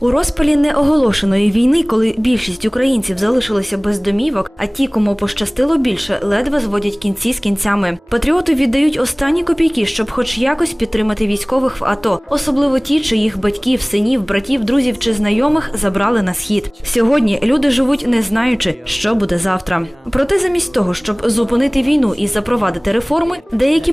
У розпалі неоголошеної війни, коли більшість українців залишилися без домівок, а ті, кому пощастило більше, ледве зводять кінці з кінцями. Патріоти віддають останні копійки, щоб хоч якось підтримати військових в АТО, особливо ті, чиїх батьків, синів, братів, друзів чи знайомих забрали на схід. Сьогодні люди живуть не знаючи, що буде завтра. Проте, замість того, щоб зупинити війну і запровадити реформи, деякі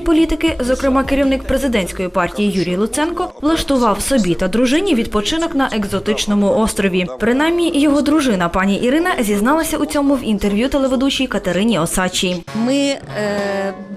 політики, зокрема керівник президентської партії Юрій Луценко, влаштував собі та дружині відпочинок на екзотичному острові. Принаймні, його дружина пані Ірина зізналася у цьому в інтерв'ю телеведучій Катерині Осадчій. Ми е,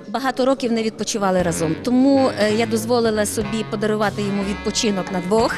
багато років не відпочивали разом, тому е, я дозволила собі подарувати йому відпочинок на двох.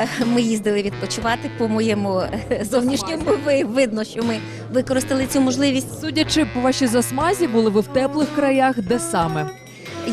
Е, Ми їздили відпочивати. По моєму е, зовнішньому видно, що ми використали цю можливість. Судячи по вашій засмазі, були ви в теплих краях, де саме?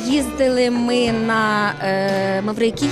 Їздили ми на е, Маврикій.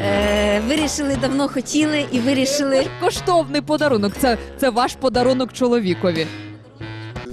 Е, вирішили давно хотіли і вирішили. Коштовний подарунок. Це, це ваш подарунок чоловікові.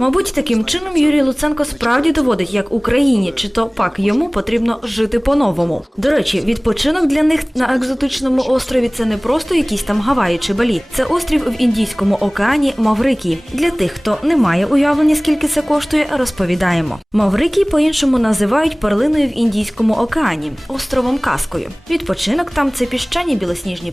Мабуть, таким чином Юрій Луценко справді доводить, як Україні, чи то пак йому потрібно жити по-новому. До речі, відпочинок для них на екзотичному острові це не просто якісь там Гаваї чи Балі. Це острів в Індійському океані Маврикій. Для тих, хто не має уявлення, скільки це коштує, розповідаємо. Маврикій по-іншому називають перлиною в Індійському океані, островом Казкою. Відпочинок там це піщані білосніжні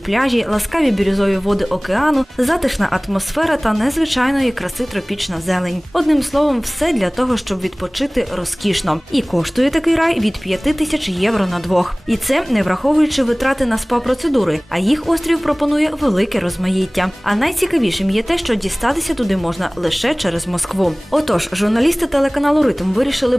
пляжі, ласкаві бірюзові води океану, затишна атмосфера та незвичайної краси тропічна зелень. Одним словом, все для того, щоб відпочити розкішно. І коштує такий рай від 5 тисяч євро на двох. І це не враховуючи витрати на спа-процедури, а їх острів пропонує велике розмаїття. А найцікавішим є те, що дістатися туди можна лише через Москву. Отож, журналісти телеканалу Ритм вирішили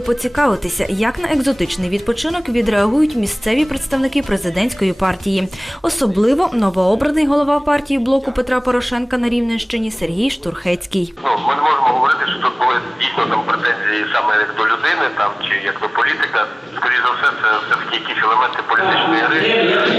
поцікавитися, як на екзотичний відпочинок відреагують місцеві представники президентської партії, особливо новообраний голова партії блоку Петра Порошенка на Рівненщині Сергій Штурхецький. Ну, ми не можемо говорити, що тут були дійсно там претензії саме як до людини, там чи як до політика. Скоріше за все, це все-таки якісь елементи політичної гри.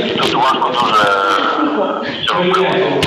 І тут важко дуже з цього приводу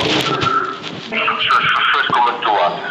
щось, коментувати.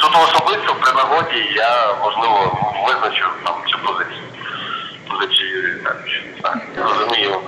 Суто особисто при нагоді я можливо визначу там цю позицію. Позицію Юрія. Так, розумію,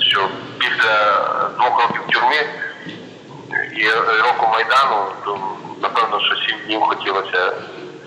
що після двох років тюрми і року Майдану, то напевно, що сім днів хотілося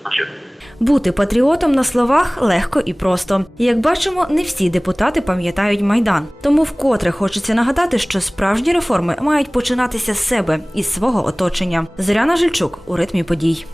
вчити. Бути патріотом на словах легко і просто. Як бачимо, не всі депутати пам'ятають майдан. Тому вкотре хочеться нагадати, що справжні реформи мають починатися з себе із свого оточення. Зоряна Жильчук у ритмі подій.